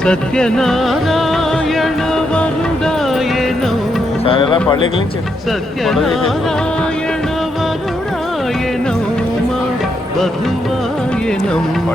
సత్యనారాయణ వరుడాయనో. సత్యనారాయణ వరుడాయనమ్మ వధువాయనమ్మ.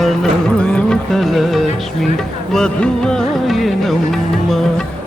అనంతలక్ష్మి వధువాయనమ్మ.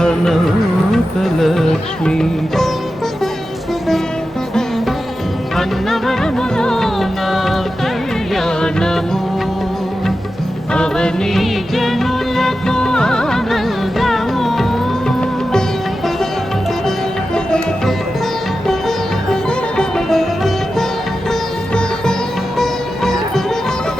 అనంతలక్ష్మి. అన్నవరములో నా కళ్యాణము. అవని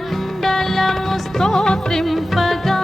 మండలము స్తోత్రింపగా.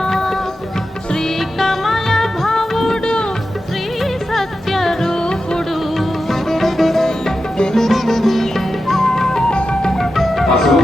శ్రీకమల భావుడు శ్రీ సత్యరూపుడు పశువు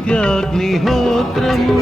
నిత్యాగ్నిహోత్రము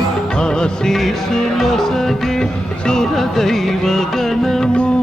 ఆశీసులొసగే సురదైవ గణము.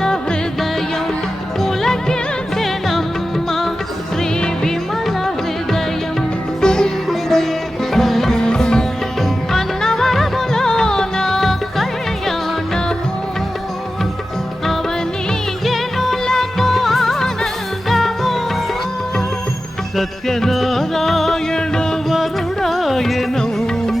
సత్యనారాయణ వరుడాయనమ్మ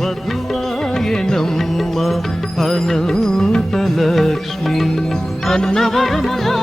వధువాయనమ్మ అనంతలక్ష్మి అన్నవరములో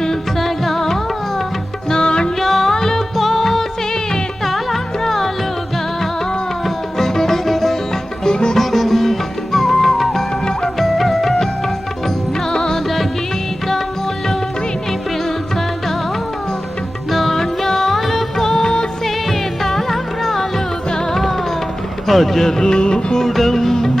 రాజరూపుడమ్మ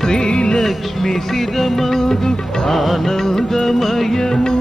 శ్రీలక్ష్మి శిరమదు ఆనందమయము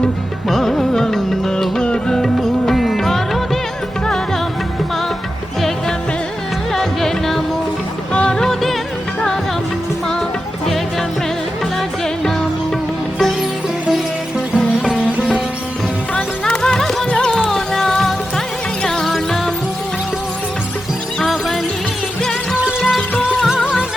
మా అన్నవరము.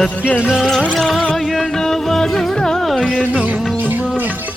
సత్యనారాయణ వరుడాయనమ్మ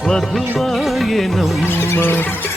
వధువాయనమ్మ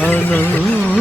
అనంతలక్ష్మి.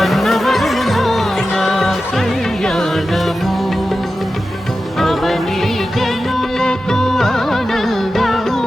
అన్నవరము నా కళ్యాణము అవని జనులకు ఆనందము.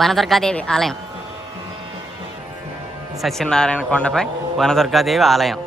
వనదుర్గాదేవి ఆలయం. సత్యనారాయణ కొండపై వనదుర్గాదేవి ఆలయం.